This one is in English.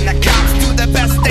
And the cops do the best